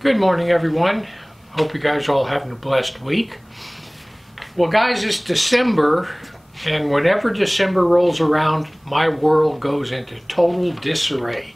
Good morning, everyone. Hope you guys are all having a blessed week. Well, guys, it's December, and whenever December rolls around, my world goes into total disarray.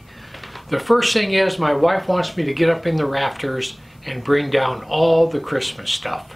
The first thing is my wife wants me to get up in the rafters and bring down all the Christmas stuff.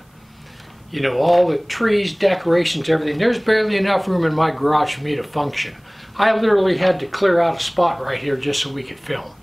You know, all the trees, decorations, everything. There's barely enough room in my garage for me to function. I literally had to clear out a spot right here just so we could film.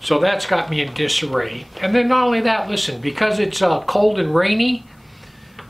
So that's got me in disarray. And then not only that, listen, because it's uh, cold and rainy,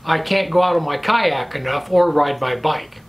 I can't go out on my kayak enough or ride my bike.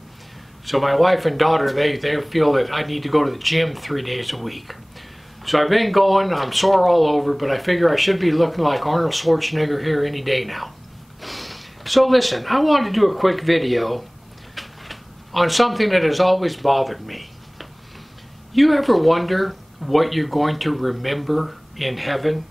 So my wife and daughter, they, they feel that I need to go to the gym three days a week. So I've been going, I'm sore all over, but I figure I should be looking like Arnold Schwarzenegger here any day now. So listen, I want to do a quick video on something that has always bothered me. You ever wonder what you're going to remember in heaven.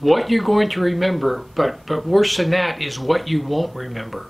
What you're going to remember, but, but worse than that is what you won't remember.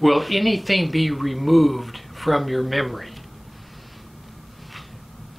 Will anything be removed from your memory?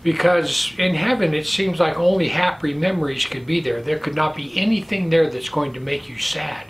Because in heaven it seems like only happy memories could be there. There could not be anything there that's going to make you sad.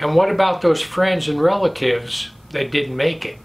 And what about those friends and relatives that didn't make it?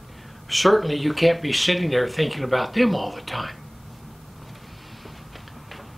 Certainly you can't be sitting there thinking about them all the time.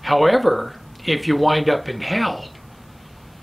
However, if you wind up in hell,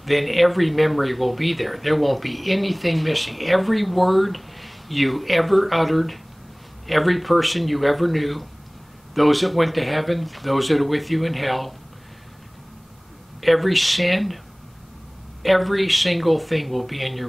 then every memory will be there. There won't be anything missing. Every word you ever uttered, every person you ever knew, those that went to heaven, those that are with you in hell, every sin, every single thing will be in your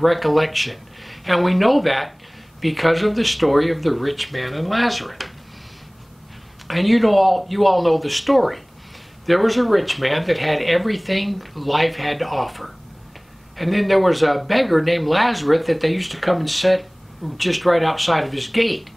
recollection. And we know that because of the story of the rich man and Lazarus. And you know all you all know the story. There was a rich man that had everything life had to offer. And then there was a beggar named Lazarus that they used to come and sit just right outside of his gate.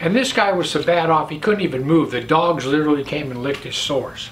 And this guy was so bad off he couldn't even move. The dogs literally came and licked his sores.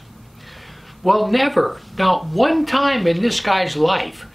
Well, never, not one time in this guy's life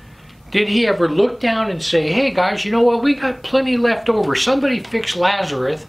did he ever look down and say, hey guys, you know what, we got plenty left over. Somebody fix Lazarus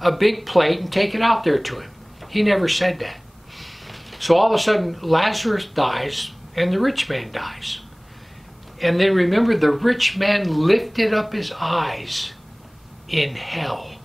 a big plate and take it out there to him. He never said that. So all of a sudden, Lazarus dies and the rich man dies. And then remember, the rich man lifted up his eyes in hell.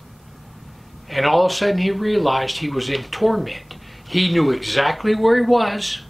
And all of a sudden he realized he was in torment. He knew exactly where he was,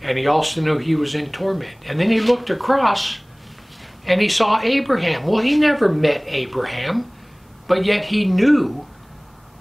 and he also knew he was in torment. And then he looked across and he saw Abraham. Well, he never met Abraham, but yet he knew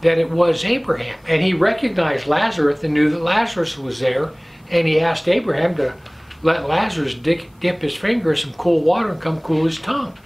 that it was Abraham. And he recognized Lazarus and knew that Lazarus was there, and he asked Abraham to let Lazarus dip, dip his finger in some cool water and come cool his tongue.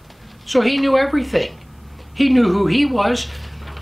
So he knew everything. He knew who he was.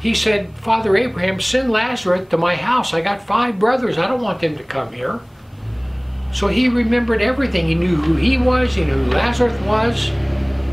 He said, Father Abraham, send Lazarus to my house. I got five brothers. I don't want them to come here. So he remembered everything. He knew who he was, he knew who Lazarus was.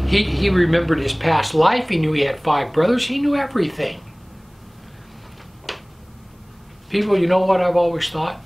He, he remembered his past life. He knew he had five brothers. He knew everything. People, you know what I've always thought?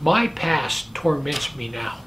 My past torments me now.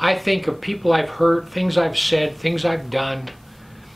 I think of people I've hurt, things I've said, things I've done.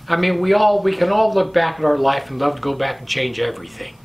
I mean, we all we can all look back at our life and love to go back and change everything.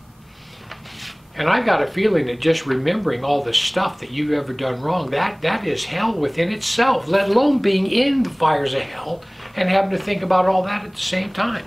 And I got a feeling that just remembering all the stuff that you've ever done wrong, that, that is hell within itself, let alone being in the fires of hell and having to think about all that at the same time.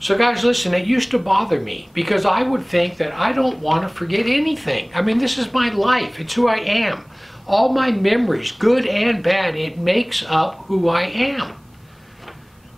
So guys, listen, it used to bother me because I would think that I don't want to forget anything. I mean, this is my life. It's who I am. All my memories, good and bad, it makes up who I am.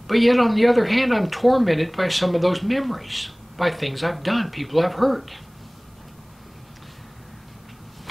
But yet, on the other hand, I'm tormented by some of those memories by things I've done, people I've hurt.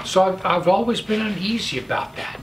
So I've, I've always been uneasy about that.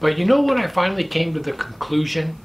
But you know when I finally came to the conclusion?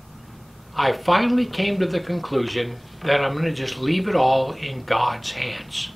I finally came to the conclusion that I'm going to just leave it all in God's hands.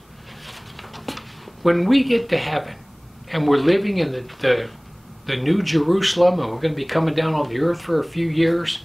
When we get to heaven and we're living in the, the, the new Jerusalem and we're going to be coming down on the earth for a few years,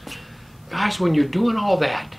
guys, when you're doing all that,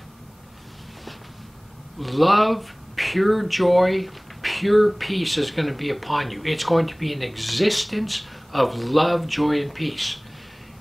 love, pure joy, pure peace is going to be upon you. It's going to be an existence of love, joy, and peace.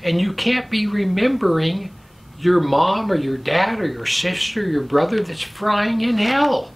And you can't be remembering your mom or your dad or your sister or your brother that's frying in hell.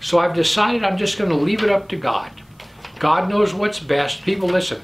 So I've decided I'm just going to leave it up to God. God knows what's best. People, listen,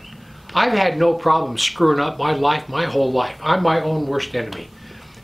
I've had no problem screwing up my life my whole life. I'm my own worst enemy.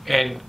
And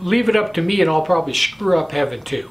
leave it up to me and I'll probably screw up heaven too.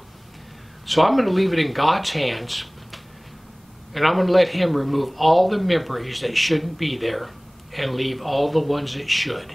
So I'm going to leave it in God's hands and I'm going to let Him remove all the memories that shouldn't be there and leave all the ones that should.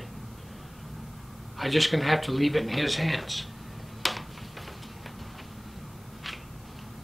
I'm just going to have to leave it in His hands.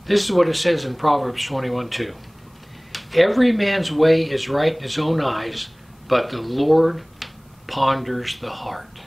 This is what it says in Proverbs 21 2. Every man's way is right in his own eyes, but the Lord ponders the heart.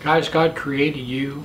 Guys, God created you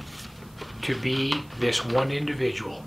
to be this one individual.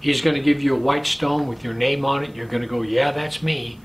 He's going to give you a white stone with your name on it. You're going to go, yeah, that's me.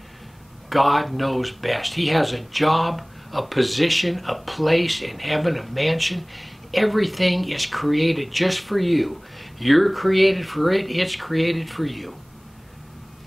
God knows best. He has a job, a position, a place in heaven, a mansion. Everything is created just for you. You're created for it, it's created for you.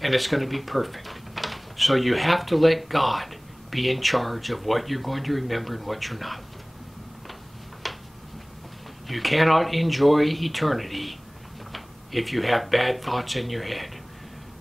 And it's going to be perfect. So you have to let God be in charge of what you're going to remember and what you're not. You cannot enjoy eternity if you have bad thoughts in your head.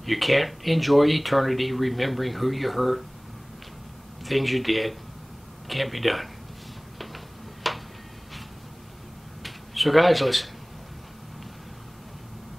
You can't enjoy eternity remembering who you hurt, things you did. Can't be done. So guys, listen.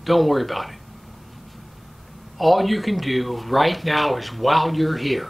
Don't worry about it. All you can do right now is while you're here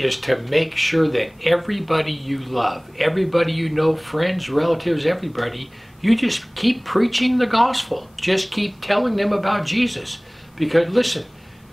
is to make sure that everybody you love, everybody you know, friends, relatives, everybody, you just keep preaching the gospel. Just keep telling them about Jesus. Because listen,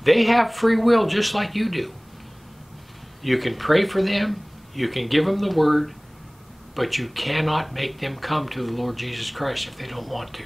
they have free will just like you do. You can pray for them, you can give them the word, but you cannot make them come to the Lord Jesus Christ if they don't want to.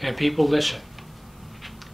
And people, listen.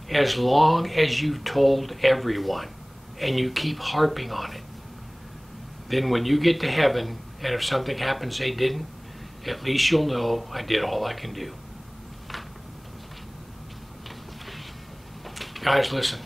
As long as you've told everyone and you keep harping on it, then when you get to heaven and if something happens they didn't, at least you'll know I did all I can do. Guys, listen.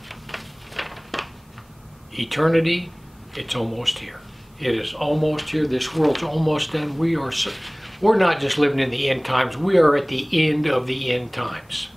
Eternity, it's almost here. It is almost here. This world's almost done. We are so, we're not just living in the end times. We are at the end of the end times.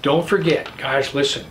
Don't forget, guys, listen.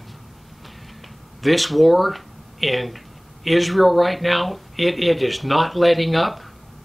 This war in Israel right now, it, it is not letting up.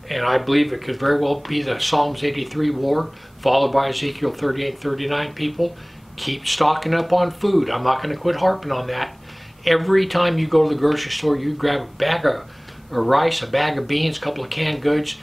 And I believe it could very well be the Psalms 83 war, followed by Ezekiel 38, 39 people. Keep stocking up on food. I'm not going to quit harping on that. Every time you go to the grocery store, you grab a bag of, of rice, a bag of beans, a couple of canned goods.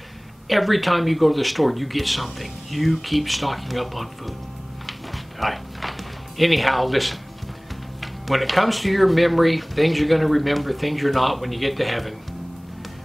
Every time you go to the store, you get something. You keep stocking up on food. All right. Anyhow, listen. When it comes to your memory, things you're going to remember, things you're not when you get to heaven,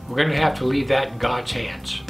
we're going to have to leave that in God's hands.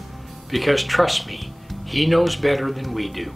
Because trust me, He knows better than we do.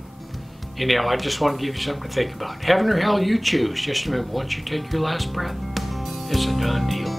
Anyhow, I just want to give you something to think about. Heaven or hell, you choose. Just remember, once you take your last breath, it's a done deal.